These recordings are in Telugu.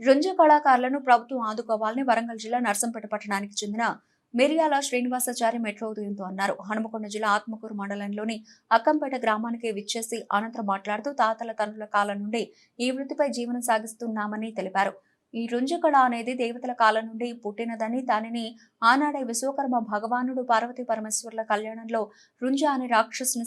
రుంజ కళాకారులను ప్రభుత్వం ఆదుకోవాలని వరంగల్ జిల్లా నర్సంపేట పట్టణానికి చెందిన మిరియాల శ్రీనివాసాచారి మెట్రో ఉదయంతో అన్నారు. హనుమకొండ జిల్లా ఆత్మకూరు మండలంలోని అక్కంపేట గ్రామానికి విచ్చేసి అనంతరం మాట్లాడుతూ తాతల తండ్రుల కాలం నుండి ఈ వృత్తిపై జీవనం సాగిస్తున్నామని తెలిపారు. ఈ రుంజ కళ అనేది దేవతల కాలం నుండి పుట్టినదని దానిని ఆనాడే విశ్వకర్మ భగవానుడు పార్వతీ పరమేశ్వర్ల కళ్యాణంలో రుంజ అనే రాక్షసుని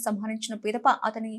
సంహరించిన పిదప అతని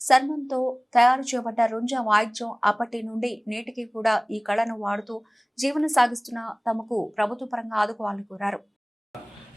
చర్మంతో తయారు చేయబడ్డ రుంజ వాయిద్యం అప్పటి నుండి నేటికి కూడా ఈ కళను వాడుతూ జీవనం సాగిస్తున్న తమకు ప్రభుత్వ పరంగా ఆదుకోవాలని కోరారు.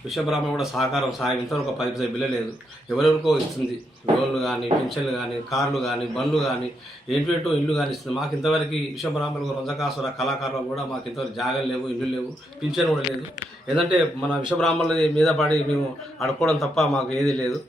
విశ్వబ్రాహ్మణ కూడా సహకారం సాయం ఇంతవరకు పది పది బిల్ల లేదు. ఎవరెవరికో ఇస్తుంది. లోన్లు కానీ పెన్షన్లు కానీ కార్లు కానీ బండ్లు కానీ ఏంటో ఇల్లు కానీ ఇస్తుంది. మాకు ఇంతవరకు విశ్వబ్రాహ్మణులకు రంజకాసుర కళాకారులు కూడా మాకు ఇంతవరకు జాగలు లేవు ఇల్లు లేవు పింఛన్ కూడా లేదు. ఏంటంటే మన విశ్వబ్రాహ్మణుల మీద పడి మేము అడుక్కోవడం తప్ప మాకు ఏది లేదు.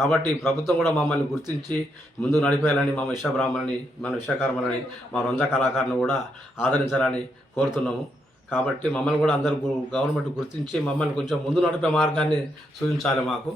కాబట్టి ప్రభుత్వం కూడా మమ్మల్ని గుర్తించి ముందు నడిపేయాలని మా విశ్వబ్రాహ్మణుని మన విశ్వకర్మలని మా రొంజ కళాకారుని కూడా ఆదరించాలని కోరుతున్నాము. కాబట్టి మమ్మల్ని కూడా అందరూ గవర్నమెంట్ గుర్తించి మమ్మల్ని కొంచెం ముందు నడిపే మార్గాన్ని సూచించాలి మాకు.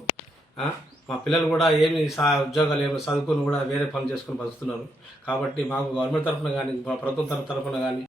మా పిల్లలు కూడా ఏమి సా ఉద్యోగాలు ఏమి చదువుకుని కూడా వేరే పనులు చేసుకుని బతుకుతున్నారు. కాబట్టి మాకు గవర్నమెంట్ తరఫున కానీ ప్రభుత్వం తరఫున కానీ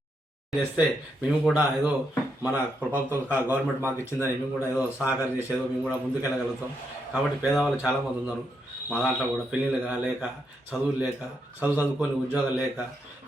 చేస్తే మేము కూడా ఏదో మన ప్రభుత్వం గవర్నమెంట్ మాకు ఇచ్చిందని మేము కూడా ఏదో సహకారం చేసేదో మేము కూడా ముందుకెళ్ళగలుగుతాం. కాబట్టి పేదవాళ్ళు చాలామంది ఉన్నారు. మా దాంట్లో కూడా పెళ్ళిళ్ళు లేక చదువులు లేక చదువు చదువుకొని ఉద్యోగాలు లేక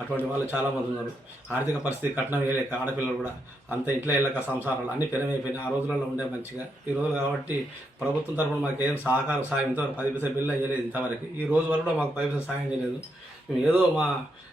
అటువంటి వాళ్ళు చాలామంది ఉన్నారు. ఆర్థిక పరిస్థితి కట్నం వేయలేక ఆడపిల్లలు కూడా అంత ఇంట్లో వెళ్ళక సంసారాలు అన్ని పెరమైపోయినాయి ఆ రోజులలో ఉండే మంచిగా. ఈ రోజులు కాబట్టి ప్రభుత్వం తరఫున మాకు ఏం సహకారం సాయం ఇంతవరకు పది పైసలు బిల్లు అయ్యలేదు ఇంతవరకు. ఈ రోజు వరకు మాకు పది పైసలు సాయం చేయలేదు. మేము ఏదో మా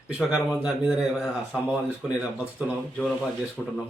విశ్వకర్మ దాని మీదనే సంభవం తీసుకుని బతుకుతున్నాం జీవనోపాధి చేసుకుంటున్నాం.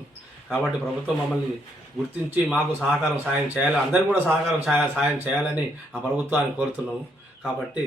కాబట్టి ప్రభుత్వం మమ్మల్ని గుర్తించి మాకు సహకారం సాయం చేయాలి. అందరూ కూడా సహకారం సాయం చేయాలని ఆ ప్రభుత్వాన్ని కోరుతున్నాము. కాబట్టి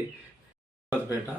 పేట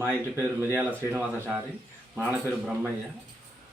మా ఇంటి పేరు మిరియాల శ్రీనివాసాచారి మా నాన్న పేరు బ్రహ్మయ్య.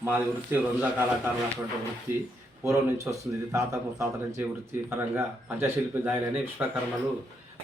మాది వృత్తి రంజా కళాకారులు అటువంటి వృత్తి. పూర్వం నుంచి వస్తుంది ఇది. తాత ముత్తాత నుంచి వృత్తి. పరంగా పంచశిల్పి దాయలని విశ్వకర్మలు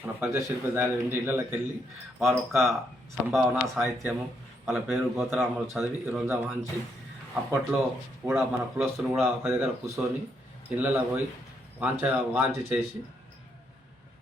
మన పంచశిల్పి దాయలు రెండు ఇళ్ళకి వెళ్ళి వారి యొక్క సంభావన సాహిత్యము వాళ్ళ పేరు గోత్రామలు చదివి రంజా వాంచి అప్పట్లో కూడా మన కులస్తులు కూడా ఒక దగ్గర కూర్చొని ఇళ్ళలో పోయి వాంచ వాంచి చేసి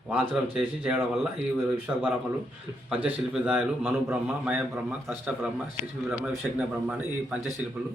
వాంఛనం చేసి చేయడం వల్ల ఈ విశ్వబ్రహ్మలు పంచశిల్పిదాయులు దాయలు మనుబ్రహ్మ మయబ్రహ్మ బ్రహ్మ బ్రహ్మ బ్రహ్మ విషజ్ఞ బ్రహ్మ అని ఈ పంచశిల్పులు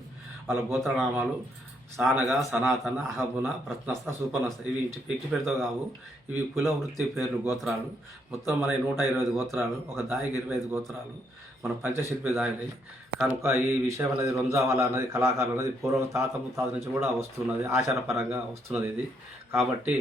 వాళ్ళ గోత్రనామాలు సానగ సనాతన అహబున ప్రత్నస్థ సూపనస్థ ఇవి ఇంటి ఇంటి పేరుతో కావు. ఇవి కుల వృత్తి పేర్లు గోత్రాలు. మొత్తం మన నూట ఇరవై ఐదు గోత్రాలు ఒక దాయికి ఇరవై ఐదు గోత్రాలు మన పంచశిల్పి దాయిని కనుక ఈ విషయం అనేది రొంజావాల అనేది కళాకారులు అనేది పూర్వ తాత ముత్తాత నుంచి కూడా వస్తున్నది ఆచారపరంగా వస్తున్నది ఇది. కాబట్టి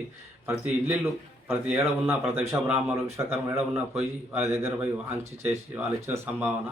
ప్రతి ఇల్లు ప్రతి ఏడ ఉన్న ప్రతి విశ్వ బ్రాహ్మణులు విశ్వకర్మ ఏడ ఉన్నా పోయి వాళ్ళ దగ్గర పోయి వాంచి చేసి వాళ్ళు ఇచ్చిన సంభావన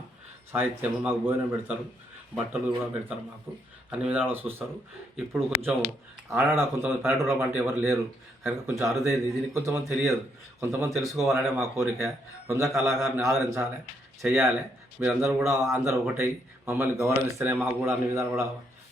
సాహిత్యం మాకు భోజనం పెడతారు బట్టలు కూడా పెడతారు మాకు. అన్ని విధాలు చూస్తారు. ఇప్పుడు కొంచెం ఆడాడ కొంతమంది పల్లెటూరు అంటే ఎవరు లేరు. కనుక కొంచెం అరుదైంది. దీనికి కొంతమంది తెలియదు. కొంతమంది తెలుసుకోవాలనే మా కోరిక. రొంజ కళాకారుని ఆదరించాలి చేయాలి. మీరందరూ కూడా అందరూ ఒకటై మమ్మల్ని గౌరవిస్తేనే మాకు కూడా అన్ని విధాలు కూడా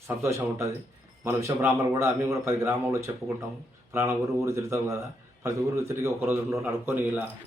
సంతోషం ఉంటుంది. మన విశ్వ బ్రాహ్మణులు కూడా మేము కూడా పది గ్రామంలో చెప్పుకుంటాము. ప్రాణ ఊరు ఊరు తిరుగుతాం కదా. ప్రతి ఊరు తిరిగి ఒక రోజు రెండు రోజులు అడుక్కొని ఇలా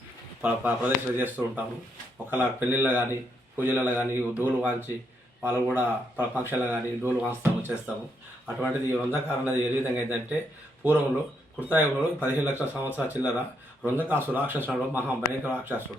ప్రదర్శన చేస్తూ ఉంటాము. ఒకలా పెళ్ళిళ్ళ కానీ పూజలలో కానీ డోలు వాంచి వాళ్ళు కూడా ప్ర- ఫంక్షన్లు కానీ డోలు వాంచుతాము చేస్తాము. అటువంటిది ఈ అనేది ఏ విధంగా అయిందంటే పూర్వంలో కృతాయుగంలో పదిహేను లక్షల సంవత్సరాల చిల్లర రొందకాసు రాక్షసుడు మహా భయంకర రాక్షసుడు.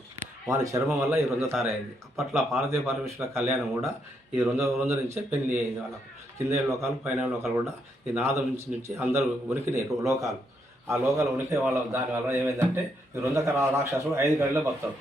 వాళ్ళ చర్మం వల్ల ఈ రొంద తారైంది. అప్పట్లో పార్వతీ పరమేశ్వర కళ్యాణం కూడా ఈ వృంద వృంద నుంచే పెళ్ళి అయింది వాళ్ళకు. కింద లోకాలు పైన లోకాలు కూడా ఈ నాదం నుంచి నుంచి అందరూ ఉనికినాయి లోకాలు. ఆ లోకాలు ఉనికి వాళ్ళ దాని వల్ల ఏమైందంటే ఈ రుందకరాల రాక్షసులు రాక్షసుడు ఐదు గడిలో బతాడు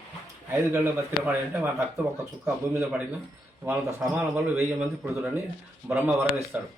ఐదు గడిలో బతికిన పడి అంటే వాళ్ళ రక్తం ఒక చుక్క భూమి మీద పడిన వాళ్ళంత సమాన వల్ల వెయ్యి మంది పుడుతుడని బ్రహ్మ వరం ఇస్తాడు.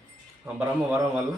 ఆ బ్రహ్మ వరం వల్ల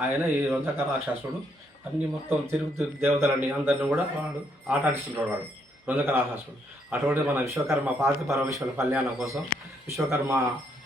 ఆయన ఈ రొందక రాక్షసుడు అన్ని మొత్తం తిరుపతి దేవతలని అందరిని కూడా వాడు ఆటాడిస్తుంటాడు వాడు రొందక రాక్షసుడు. అటువంటి మన విశ్వకర్మ పార్వతి పరమేశ్వర కళ్యాణం కోసం విశ్వకర్మ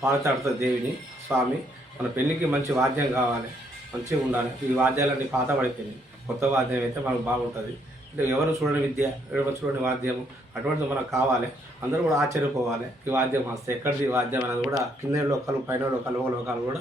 పార్వతాడుత దేవిని స్వామి. మన పెళ్ళికి మంచి వాద్యం కావాలి మంచిగా ఉండాలి. ఈ వాద్యాలన్నీ పాత పడిపోయినాయి కొత్త వాద్యం అయితే మనకు బాగుంటుంది. అంటే ఎవరు చూడని విద్య ఎవరు చూడని వాద్యము అటువంటిది మనకు కావాలి. అందరూ కూడా ఆశ్చర్యపోవాలి. ఈ వాద్యం వస్తే ఎక్కడిది ఈ వాద్యం అనేది కూడా కింద లోకాలు పైన లోకాలు ఒక లోకాలు కూడా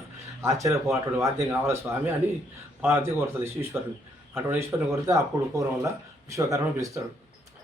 ఆశ్చర్యపో అటువంటి వాద్యం కావాలి స్వామి అని పార్వతి కోరుతుంది ఈశ్వరుని. అటువంటి ఈశ్వరుని కోరితే అప్పుడు పూర్వంలో విశ్వకర్మ పిలుస్తాడు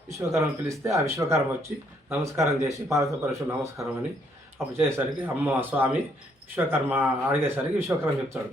విశ్వకర్మ పిలిస్తే ఆ విశ్వకర్మ వచ్చి నమస్కారం చేసి పార్వతి పరమేశ్వరు నమస్కారం అని అప్పుడు చేసేసరికి అమ్మ స్వామి విశ్వకర్మ అడిగేసరికి విశ్వకర్మ చెప్తాడు.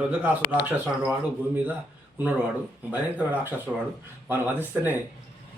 రుద్రకాసు రాక్షసుడు వాడు భూమి మీద ఉన్నాడు వాడు భయంకర రాక్షసుడు వాడు. వాడిని వధిస్తేనే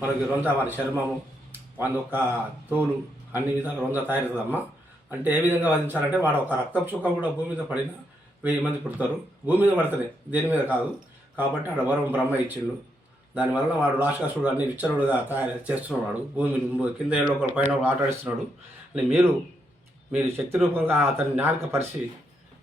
మనకి రొంద వారి చర్మము వాళ్ళ యొక్క తోలు అన్ని విధాలు రొంద తయారవుతుందమ్మా. అంటే ఏ విధంగా వధించాలంటే వాడు ఒక రక్తం చుక్క కూడా భూమి మీద పడిన వెయ్యి మంది పుడతారు. భూమి మీద పడతనే దేని మీద కాదు. కాబట్టి ఆడ వరం బ్రహ్మ ఇచ్చిండు. దానివల్ల వాడు రాక్షసుడు అన్ని విచ్చరుడుగా తయారు చేస్తున్నాడు భూమి కింద ఏళ్ళు ఒకరు పైన ఆటాడిస్తున్నాడు అని మీరు మీరు శక్తి రూపంగా అతని నాలుక పరిచి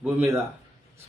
భూమి మీద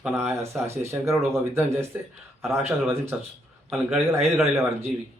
మన స- శంకరుడు ఒక యుద్ధం చేస్తే ఆ రాక్షసుడు వధించవచ్చు. మన గడిగలు ఐదు గడిలే మన జీవి.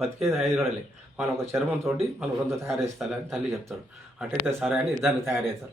బతికేది ఐదు గడలే. మనం ఒక చర్మంతో మనం వృంద తయారేస్తారని తల్లి చెప్తాడు. అటైతే సరే అని ఇద్దరిని తయారు చేస్తారు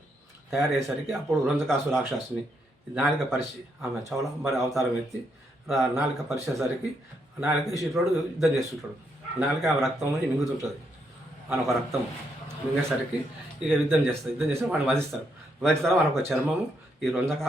తయారు అప్పుడు వృందకాసు రాక్షసుని నాలిక పరిచి ఆమె చౌల మరి అవతారం ఎత్తి నాలిక పరిచేసరికి నాలిక శివుడు యుద్ధం చేస్తుంటాడు. నాలిక ఆమె రక్తం మింగుతుంటుంది. మన ఒక రక్తం. మింగేసరికి ఇక యుద్ధం చేస్తారు. యుద్ధం చేస్తే వాడిని వధిస్తారు. వధిస్తారు వాళ్ళ ఒక చర్మము. ఈ రొంజక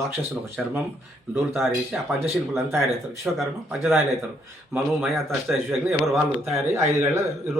రాక్షసులు ఒక చర్మం డోలు తయారు చేసి ఆ పంచశిల్పులు అంతా తయారవుతారు. విశ్వకర్మ పంచదాయలు అవుతారు మను మయ తష్ట విశ్వజ్ఞ ఎవరు వాళ్ళు తయారై ఐదు గళ్ళ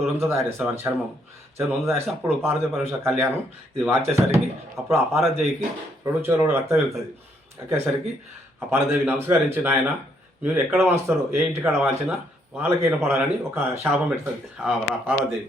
రొంత తయారు చేస్తారు వాళ్ళ చర్మం చర్మం రొంత తయారు అప్పుడు పార్వతీ పరమేశ్వర కళ్యాణం ఇది వాచేసరికి అప్పుడు ఆ పార్వతీకి రెండు చెవులు రక్తం వెళ్తుంది. ఒకేసరికి ఆ పార్వదేవి నమస్కరించి నాయన మీరు ఎక్కడ వాంచుతారో ఏ ఇంటికాడ వాంచినా వాళ్ళకైనా పడాలని ఒక శాపం పెడుతుంది ఆ పార్వదేవి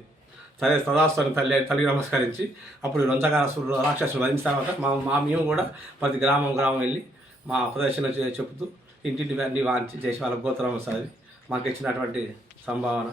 సరే సదాస్వామి తల్లి తల్లికి నమస్కరించి అప్పుడు రంజకాసుడు రాక్షసులు వధించిన తర్వాత మా మా మేము కూడా ప్రతి గ్రామం గ్రామం వెళ్ళి మా ప్రదర్శన చెబుతూ ఇంటింటి అన్ని వాంచి చేసి వాళ్ళ గోత్రం సరి మాకు ఇచ్చినటువంటి సంభావన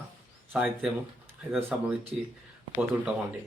సాహిత్యము ఏదో సంభవించి పోతుంటామండి.